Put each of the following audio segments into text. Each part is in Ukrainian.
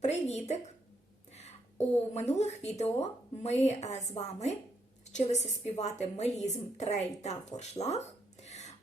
Привітик! У минулих відео ми е, з вами вчилися співати мелізм, трель та форшлаг.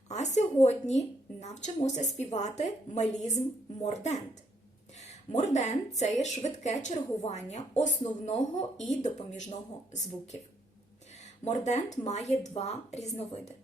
А сьогодні навчимося співати мелізм мордент. Мордент це є швидке чергування основного і допоміжного звуків. Мордент має два різновиди: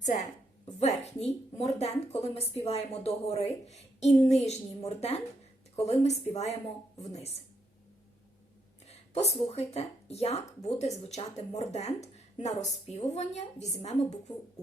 це верхній мордент, коли ми співаємо догори, і нижній мордент, коли ми співаємо вниз. Послухайте, як буде звучати мордент на розпівування Візьмемо букву У.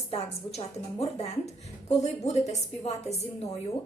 Ось так звучатиме мордент. Коли будете співати зі мною,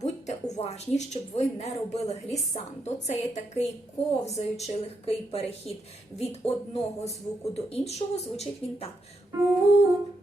будьте уважні, щоб ви не робили глісандо. Це є такий ковзаючий легкий перехід від одного звуку до іншого. Звучить він так.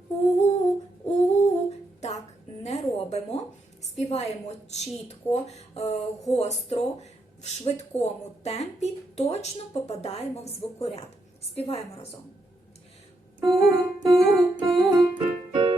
У, у, у. Так не робимо. Співаємо чітко, е, гостро, в швидкому темпі, точно попадаємо в звукоряд. Співаємо разом. Самостійно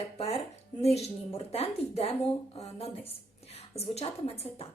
тепер нижній мордент йдемо е, на низ. Звучатиме це так.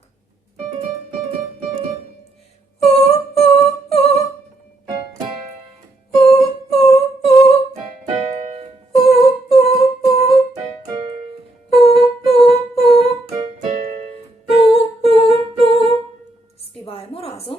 Співаємо разом.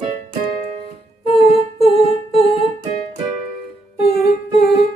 Самостійно.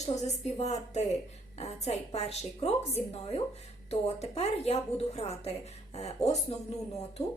Вийшло заспівати е, цей перший крок зі мною, то тепер я буду грати е, основну ноту,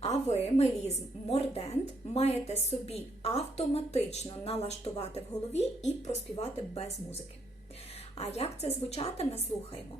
а ви, мелізм мордент, маєте собі автоматично налаштувати в голові і проспівати без музики. А як це звучатиме, слухаємо.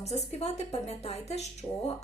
Разом заспівати. Пам'ятайте, що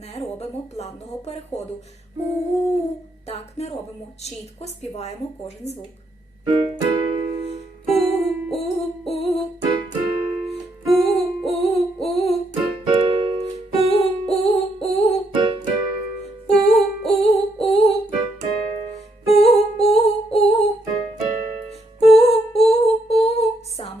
не робимо плавного переходу. У так не робимо. Чітко співаємо кожен звук.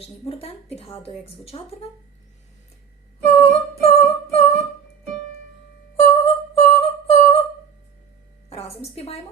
Нижній мордент підгадує, як звучатиме. Разом співаємо.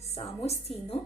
Самостійно.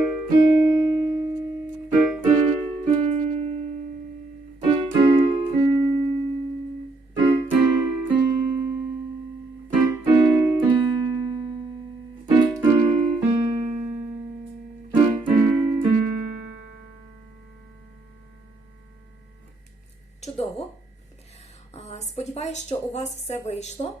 Сподіваюсь, що у вас все вийшло.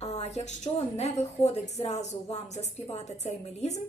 А якщо не виходить зразу вам заспівати цей мелізм,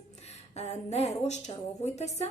е, не розчаровуйтеся.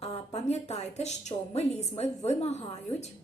А Пам'ятайте, що мелізми вимагають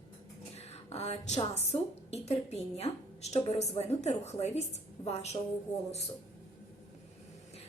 часу і терпіння, щоб розвинути рухливість вашого голосу.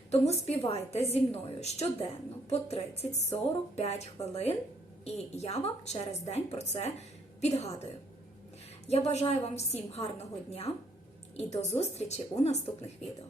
Тому співайте зі мною щоденно по 30-45 хвилин, і я вам через день про це підгадую. Я бажаю вам всім гарного дня і до зустрічі у наступних відео.